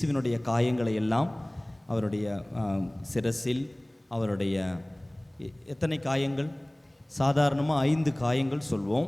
இயேசுவினுடைய காயங்களை எல்லாம் அவருடைய சிரசில் அவருடைய எத்தனை காயங்கள்? சாதாரணமாக ஐந்து காயங்கள் சொல்வோம்.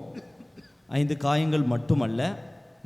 ஐந்து காயங்கள் மட்டுமல்ல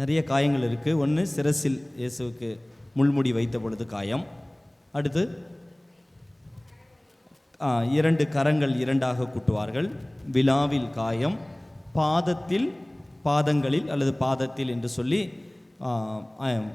நிறைய காயங்கள் இருக்குது ஒன்று சிரசில் இயேசுவுக்கு முள்முடி வைத்த பொழுது காயம். அடுத்து இரண்டு கரங்கள் இரண்டாக கூட்டுவார்கள். விழாவில் காயம். பாதத்தில் பாதங்களில் அல்லது பாதத்தில் என்று சொல்லி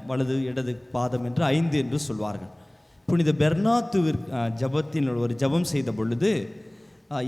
வலது இடது பாதம் என்று ஐந்து என்று சொல்வார்கள். புனித பெர்னாத்துவிற் ஜபத்தின் ஒரு ஜெபம் செய்த பொழுது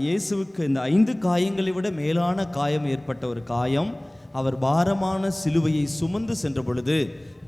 இயேசுவுக்கு இந்த ஐந்து காயங்களை விட மேலான காயம் ஏற்பட்ட ஒரு காயம் அவர் பாரமான சிலுவையை சுமந்து சென்ற பொழுது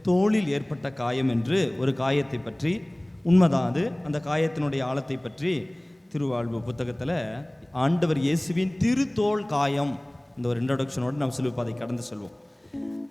தோளில் ஏற்பட்ட காயம் என்று ஒரு காயத்தை பற்றி உண்மைதான் அது. அந்த காயத்தினுடைய ஆழத்தை பற்றி திருவாழ்வு புத்தகத்தில் ஆண்டவர் இயேசுவின் திருத்தோல் காயம் இந்த ஒரு இன்ட்ரடக்ஷனோடு நம்ம சிலுவை பாதை கடந்து செல்வோம்.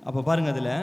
அப்போ பாருங்கள் அதில்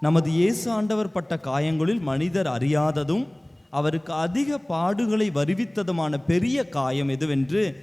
நமது இயேசு ஆண்டவர் பட்ட காயங்களில் மனிதர் அறியாததும் அவருக்கு அதிக பாடுகளை வருவித்ததுமான பெரிய காயம் எதுவென்று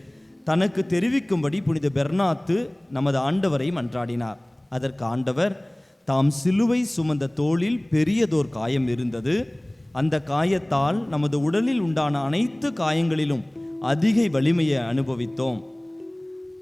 தனக்கு தெரிவிக்கும்படி புனித பெர்னாத்து நமது ஆண்டவரை மன்றாடினார். அதற்கு ஆண்டவர் தாம் சிலுவை சுமந்த தோளில் பெரியதோர் காயம் இருந்தது. அந்த காயத்தால் நமது உடலில் உண்டான அனைத்து காயங்களிலும் அதிக வலிமையை அனுபவித்தோம்.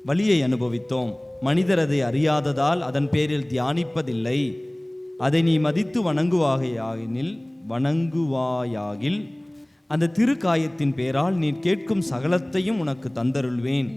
வலியை அனுபவித்தோம். மனிதர் அதை அறியாததால் அதன் பேரில் தியானிப்பதில்லை. அதை நீ மதித்து வணங்குவாகையாகினில் வணங்குவாயாகில் அந்த திருக்காயத்தின் பேரால் நீ கேட்கும் சகலத்தையும் உனக்கு தந்தருள்வேன்.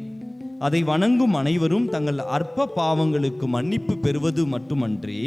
அதை வணங்கும் அனைவரும் தங்கள் அற்ப பாவங்களுக்கு மன்னிப்பு பெறுவது மட்டுமன்றி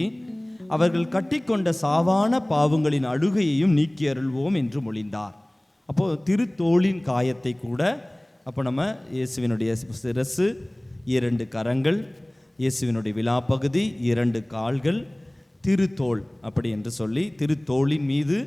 அவர்கள் கட்டிக்கொண்ட சாவான பாவங்களின் அழுகையையும் நீக்கி அருள்வோம் என்று மொழிந்தார். அப்போ திருத்தோளின் காயத்தை கூட அப்போ நம்ம இயேசுவினுடைய சிரசு இரண்டு கரங்கள் இயேசுவினுடைய விழாப்பகுதி இரண்டு கால்கள் திருத்தோல் அப்படி என்று சொல்லி திருத்தோளின் மீது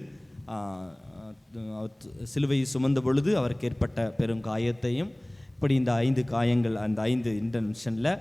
சிலுவையை சுமந்த பொழுது அவருக்கு ஏற்பட்ட பெரும் காயத்தையும் இப்படி இந்த ஐந்து காயங்கள் அந்த ஐந்து இன்டென்ஷனில்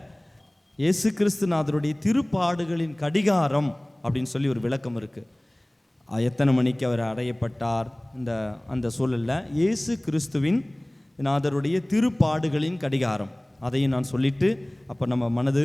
இயேசு கிறிஸ்துநாதருடைய திருப்பாடுகளின் கடிகாரம் அப்படின்னு சொல்லி ஒரு விளக்கம் இருக்குது எத்தனை மணிக்கு அவர் அடையப்பட்டார்? இந்த அந்த சூழலில் இயேசு கிறிஸ்துவின் நாதருடைய திருப்பாடுகளின் கடிகாரம். அதையும் நான் சொல்லிட்டு அப்போ நம்ம மனது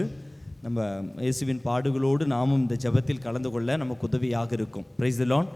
நம்ம இயேசுவின் பாடுகளோடு நாமும் இந்த ஜெபத்தில் கலந்து கொள்ள நமக்கு உதவியாக இருக்கும். பிரைஸ் லான்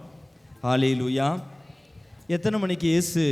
ஹாலே லூயா எத்தனை மணிக்கு இயேசு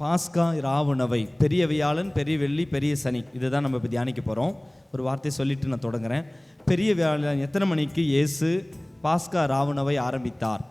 பாஸ்கா ராவுணவை பெரிய வியாழன் பெரிய வெள்ளி பெரிய சனி இதுதான் நம்ம இப்போ தியானிக்க போகிறோம் ஒரு வார்த்தையை சொல்லிட்டு நான் தொடங்குறேன். பெரிய வியாழன் எத்தனை மணிக்கு இயேசு பாஸ்கா ராவுணவை ஆரம்பித்தார்?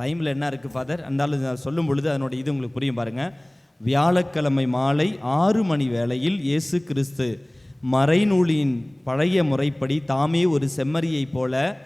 டைமில் என்ன இருக்குது ஃபாதர் அந்தாலும் நான் சொல்லும் பொழுது அதனோட இது உங்களுக்கு புரியும் பாருங்கள் வியாழக்கிழமை மாலை ஆறு மணி வேளையில் இயேசு கிறிஸ்து மறைநூலின் பழைய முறைப்படி தாமே ஒரு செம்மறியைப் போல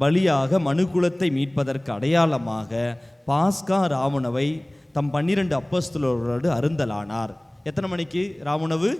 பலியாக மனுக்குலத்தை மீட்பதற்கு அடையாளமாக பாஸ்கா ராவணவை தம் பன்னிரண்டு அப்பஸ்தலரோடு அருந்தலானார். எத்தனை மணிக்கு? ராவணவு?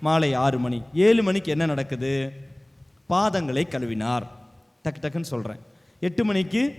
மாலை ஆறு மணி. ஏழு மணிக்கு என்ன நடக்குது? பாதங்களை கழுவினார். டக்கு டக்குன்னு சொல்கிறேன் எட்டு மணிக்கு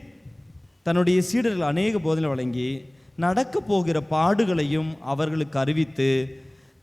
தன்னுடைய சீடர்கள் அநேக போதனை வழங்கி நடக்க போகிற பாடுகளையும் அவர்களுக்கு அறிவித்து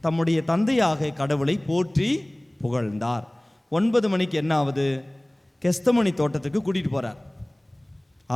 தம்முடைய தந்தையாக கடவுளை போற்றி புகழ்ந்தார். ஒன்பது மணிக்கு என்ன ஆகுது கெஸ்தமணி தோட்டத்துக்கு கூட்டிகிட்டு போகிறார்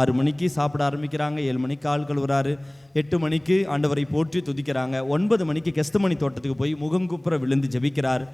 ஆறு மணிக்கு சாப்பிட ஆரம்பிக்கிறாங்க ஏழு மணிக்கு ஆள் கழுவுறாரு எட்டு மணிக்கு ஆண்டவரை போற்றி துதிக்கிறாங்க. ஒன்பது மணிக்கு கெஸ்தமணி தோட்டத்துக்கு போய் முகங்குப்புற விழுந்து ஜெபிக்கிறார்.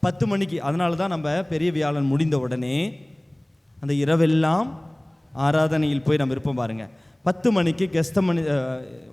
பத்து மணிக்கு அதனால தான் நம்ம பெரிய வியாழன் முடிந்த உடனே அந்த இரவெல்லாம் ஆராதனையில் போய் நம்ம இருப்போம் பாருங்கள் பத்து மணிக்கு கெஸ்தமணி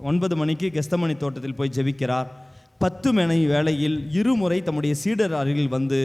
ஒன்பது மணிக்கு கெஸ்தமணி தோட்டத்தில் போய் ஜெபிக்கிறார். பத்து மணி வேளையில் இருமுறை தம்முடைய சீடர் அருகில் வந்து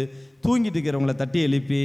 தூங்கிட்டு இருக்கிறவங்கள தட்டி எழுப்பி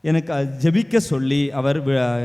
எனக்கு ஜெபிக்க சொல்லி அவர்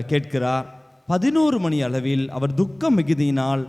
கேட்கிறார். பதினோரு மணி அளவில் அவர் துக்க மிகுதியினால்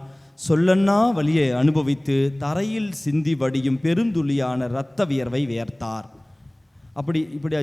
சொல்லன்னா வழியை அனுபவித்து தரையில் சிந்தி வடியும் பெருந்துளியான இரத்த வியர்வை வியர்த்தார். அப்படி இப்படி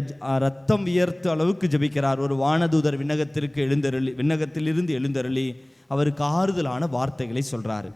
ரத்தம் வியர்த்த அளவுக்கு ஜெபிக்கிறார். ஒரு வானதூதர் விண்ணகத்திற்கு எழுந்தருளி விண்ணகத்திலிருந்து எழுந்தருளி அவருக்கு ஆறுதலான வார்த்தைகளை சொல்கிறார்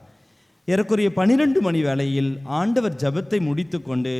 ஏறக்குறைய பனிரெண்டு மணி வேளையில் ஆண்டவர் ஜெபத்தை முடித்துக்கொண்டு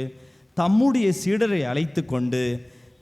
தம்முடைய சீடரை அழைத்து கொண்டு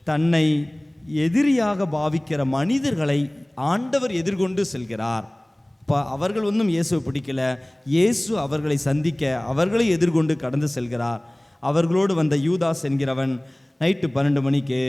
தன்னை எதிரியாக பாவிக்கிற மனிதர்களை ஆண்டவர் எதிர்கொண்டு செல்கிறார். இப்போ அவர்கள் ஒன்றும் இயேசுவை பிடிக்கல. இயேசு அவர்களை சந்திக்க அவர்களை எதிர்கொண்டு கடந்து செல்கிறார். அவர்களோடு வந்த யூதாஸ் என்கிறவன் நைட்டு பன்னெண்டு மணிக்கு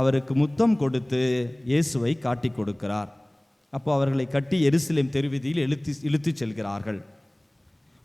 அவருக்கு முத்தம் கொடுத்து இயேசுவை காட்டி கொடுக்கிறார். அப்போ அவர்களை கட்டி எருசலேம் தெருவீதியில் இழுத்து இழுத்துச் செல்கிறார்கள்.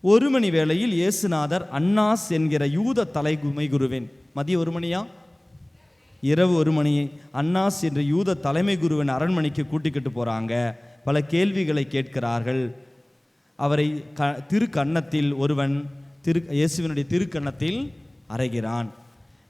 ஒரு மணி வேளையில் இயேசுநாதர் அன்னாஸ் என்கிற யூத தலைகுமை குருவின் மதிய ஒரு மணியா? இரவு ஒரு மணி. அன்னாஸ் என்ற யூத தலைமை குருவின் அரண்மனைக்கு கூட்டிக்கிட்டு போகிறாங்க பல கேள்விகளை கேட்கிறார்கள். அவரை க திருக்கன்னத்தில் ஒருவன் திரு இயேசுவினுடைய திருக்கன்னத்தில் அறைகிறான்.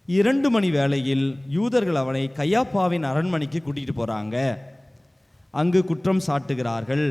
இரண்டு மணி வேளையில் யூதர்கள் அவனை கையாப்பாவின் அரண்மனைக்கு கூட்டிகிட்டு போகிறாங்க அங்கு குற்றம் சாட்டுகிறார்கள்.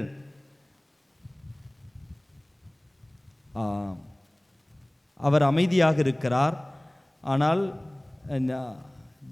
அவர் அமைதியாக இருக்கிறார். ஆனால்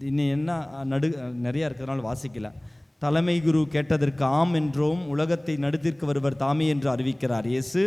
இன்னும் என்ன நடு நிறையா இருக்கிறதுனால வாசிக்கல. தலைமை குரு கேட்டதற்கு ஆம் என்றும் உலகத்தை நடுத்திற்கு வருவர் தாமே என்று அறிவிக்கிறார் இயேசு.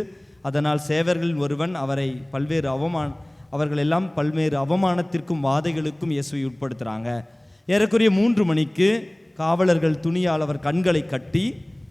அதனால் சேவர்களில் ஒருவன் அவரை பல்வேறு அவமான அவர்கள் எல்லாம் பல்வேறு அவமானத்திற்கும் வாதைகளுக்கும் இயேசுவை உட்படுத்துகிறாங்க ஏறக்குறைய மூன்று மணிக்கு காவலர்கள் துணியால் அவர் கண்களை கட்டி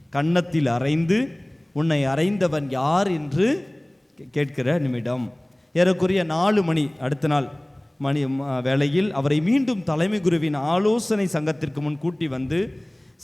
கன்னத்தில் அறைந்து உன்னை அறைந்தவன் யார் என்று கே- கேட்கிற நிமிடம். ஏறக்குறைய நாலு மணி அடுத்த நாள் மணி வேளையில் அவரை மீண்டும் தலைமை குருவின் ஆலோசனை சங்கத்திற்கு முன் கூட்டி வந்து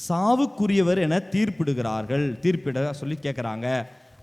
சாவுக்குரியவர் என தீர்ப்பிடுகிறார்கள். தீர்ப்பிட சொல்லி கேட்குறாங்க.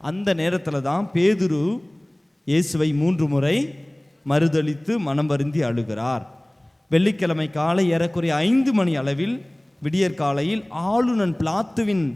அந்த நேரத்தில் தான் பேதுரு இயேசுவை மூன்று முறை மறுதளித்து மனம் வருந்தி அழுகிறார். வெள்ளிக்கிழமை காலை ஏறக்குறைய ஐந்து மணி அளவில் விடியற் காலையில் ஆளுநன் பிளாத்துவின்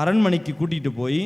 அரண்மனைக்கு கூட்டிகிட்டு போய்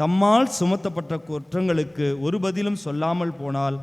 தம்மால் சுமத்தப்பட்ட குற்றங்களுக்கு ஒரு பதிலும் சொல்லாமல் போனால்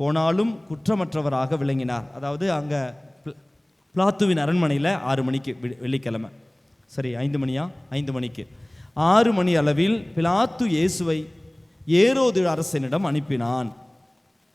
போனாலும் குற்றமற்றவராக விளங்கினார். அதாவது அங்கே பிளாத்துவின் அரண்மனையில் ஆறு மணிக்கு வெள்ளிக்கிழமை. சரி ஐந்து மணியா? ஐந்து மணிக்கு. ஆறு மணி அளவில் பிளாத்து இயேசுவை ஏரோது அரசனிடம் அனுப்பினான்.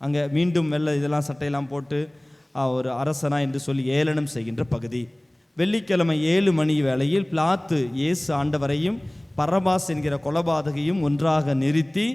அங்கே மீண்டும் வெள்ளை இதெல்லாம் சட்டையெல்லாம் போட்டு ஒரு அரசனா என்று சொல்லி ஏளனம் செய்கின்ற பகுதி. வெள்ளிக்கிழமை ஏழு மணி வேளையில் பிளாத்து இயேசு ஆண்டவரையும் பரபாஸ் என்கிற கொலபாதகையும் ஒன்றாக நிறுத்தி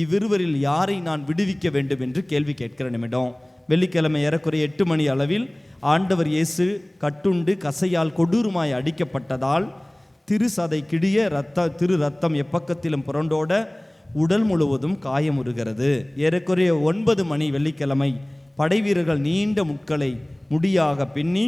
இவ்விருவரில் யாரை நான் விடுவிக்க வேண்டும் என்று கேள்வி கேட்கிற நிமிடம். வெள்ளிக்கிழமை ஏறக்குறைய எட்டு மணி அளவில் ஆண்டவர் இயேசு கட்டுண்டு கசையால் கொடூரமாய் அடிக்கப்பட்டதால் திரு சதை கிடிய ரத்த திரு ரத்தம் எப்பக்கத்திலும் புரண்டோட உடல் முழுவதும் காயமுறுகிறது. ஏறக்குறைய ஒன்பது மணி வெள்ளிக்கிழமை படைவீரர்கள் நீண்ட முட்களை முடியாக பின்னி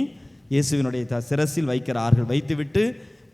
இயேசுவினுடைய த- சிரசில் வைக்கிறார்கள் வைத்துவிட்டு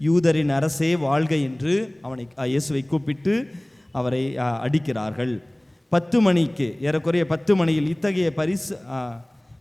யூதரின் அரசே வாழ்க என்று அவனை இயேசுவை கூப்பிட்டு அவரை அடிக்கிறார்கள். பத்து மணிக்கு ஏறக்குறைய பத்து மணியில் இத்தகைய பரிசு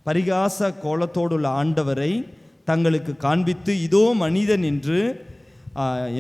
பரிகாச கோலத்தோடுள்ள ஆண்டவரை தங்களுக்கு காண்பித்து இதோ மனிதன் என்று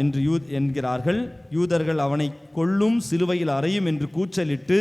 என்று யூ என்கிறார்கள். யூதர்கள் அவனை கொல்லும் சிலுவையில் அறையும் என்று கூச்சலிட்டு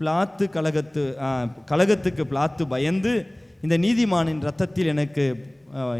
பிளாத்து கழகத்து கழகத்துக்கு பிளாத்து பயந்து இந்த நீதிமானின் இரத்தத்தில் எனக்கு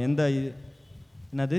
எந்த என்னது?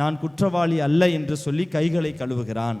நான் குற்றவாளி அல்ல என்று சொல்லி கைகளை கழுவுகிறான்.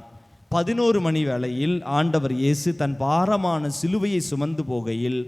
பதினோரு மணி வேளையில் ஆண்டவர் இயேசு தன் பாரமான சிலுவையை சுமந்து போகையில்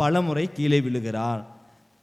பலமுறை கீழே விழுகிறார்.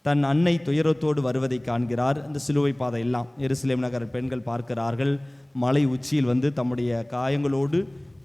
தன் அன்னை துயரத்தோடு வருவதை காண்கிறார். இந்த சிலுவை பாதை எல்லாம் எருசலேம் நகர் பெண்கள் பார்க்கிறார்கள். மலை உச்சியில் வந்து தம்முடைய காயங்களோடு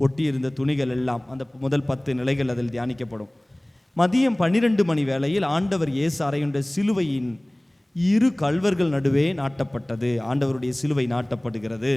ஒட்டியிருந்த துணிகள் எல்லாம் அந்த முதல் பத்து நிலைகள் அதில் தியானிக்கப்படும். மதியம் பன்னிரண்டு மணி வேளையில் ஆண்டவர் இயேசு அறையுண்ட சிலுவையின் இரு கல்வர்கள் நடுவே நாட்டப்பட்டது. ஆண்டவருடைய சிலுவை நாட்டப்படுகிறது.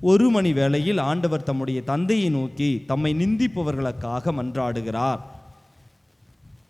ஒரு மணி வேளையில் ஆண்டவர் தம்முடைய தந்தையை நோக்கி தம்மை நிந்திப்பவர்களுக்காக மன்றாடுகிறார்.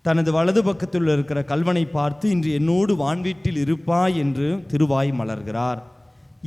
தனது வலது பக்கத்தில் இருக்கிற கல்வனை பார்த்து இன்று என்னோடு வான்வீட்டில் இருப்பாய் என்று திருவாய் மலர்கிறார்.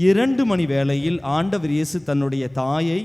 இரண்டு மணி வேளையில் ஆண்டவர் இயேசு தன்னுடைய தாயை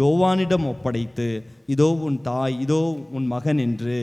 யோவானிடம் ஒப்படைத்து இதோ உன் தாய் இதோ உன் மகன் என்று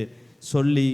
சொல்லி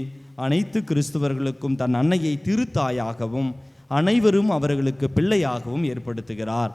அனைத்து கிறிஸ்துவர்களுக்கும் தன் அன்னையை திருத்தாயாகவும் அனைவரும் அவர்களுக்கு பிள்ளையாகவும் ஏற்படுத்துகிறார்.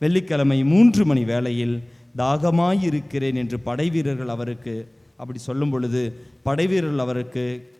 வெள்ளிக்கிழமை மூன்று மணி வேளையில் தாகமாயிருக்கிறேன் என்று படை வீரர்கள் அவருக்கு அப்படி சொல்லும் பொழுது படைவீரர்கள் அவருக்கு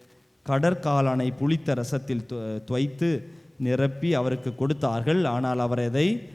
கடற்காலானை புளித்த ரசத்தில் து- துவைத்து நிரப்பி அவருக்கு கொடுத்தார்கள். ஆனால் அவர் அதை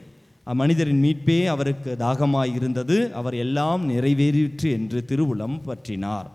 மனிதரின் மீட்பே அவருக்கு தாகமாய் இருந்தது. அவர் எல்லாம் நிறைவேறிற்று என்று திருவுளம் பற்றினார்.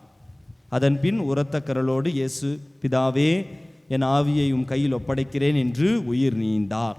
அதன் பின் உரத்த கரலோடு இயேசு பிதாவே என் ஆவியை உம் கையில் ஒப்படைக்கிறேன் என்று உயிர் நீந்தார்.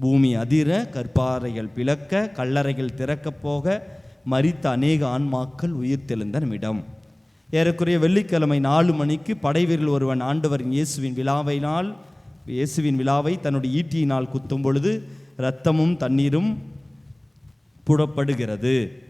பூமி அதிர கற்பாறைகள் பிளக்க கல்லறைகள் திறக்கப் போக மறித்த அநேக ஆன்மாக்கள் உயிர் தெழுந்த நிமிடம் ஏறக்குறைய வெள்ளிக்கிழமை நாலு மணிக்கு படைவீரில் ஒருவன் ஆண்டவரின் இயேசுவின் விழாவினால் இயேசுவின் விழாவை தன்னுடைய ஈட்டியினால் குத்தும் பொழுது இரத்தமும் தண்ணீரும் புறப்படுகிறது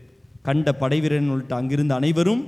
கண்ட படைவீரன் உள்ளிட்ட அங்கிருந்த அனைவரும்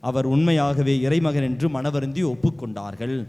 அவர் உண்மையாகவே இறைமகன் என்று மனவருந்தி ஒப்புக்கொண்டார்கள்.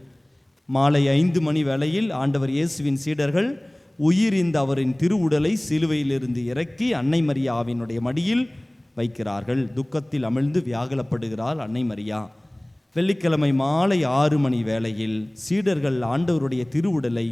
மாலை ஐந்து மணி வேளையில் ஆண்டவர் இயேசுவின் சீடர்கள் உயிர் இந்த அவரின் திருவுடலை சிலுவையிலிருந்து இறக்கி அன்னை மரியாவினுடைய மடியில் வைக்கிறார்கள். துக்கத்தில் அமிழ்ந்து வியாகுலப்படுகிறாள் அன்னை மரியா. வெள்ளிக்கிழமை மாலை ஆறு மணி வேளையில் சீடர்கள் ஆண்டவருடைய திருவுடலை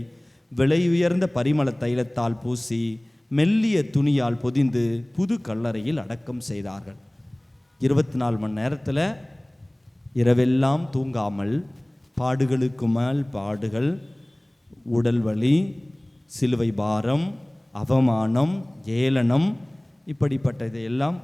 விலை உயர்ந்த பரிமள தைலத்தால் பூசி மெல்லிய துணியால் பொதிந்து புது கல்லறையில் அடக்கம் செய்தார்கள். இருபத்தி நாலு மணி நேரத்தில் இரவெல்லாம் தூங்காமல் பாடுகளுக்கு மேல் பாடுகள் உடல் வலி சிலுவை பாரம் அவமானம் ஏளனம் இப்படிப்பட்ட இதையெல்லாம்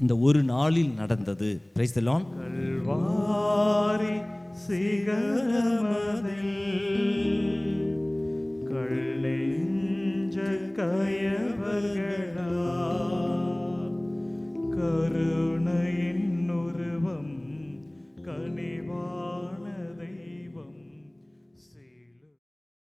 இந்த ஒரு நாளில் நடந்தது. பிரைஸ்தலான் கல்வாரி சிகரமதில்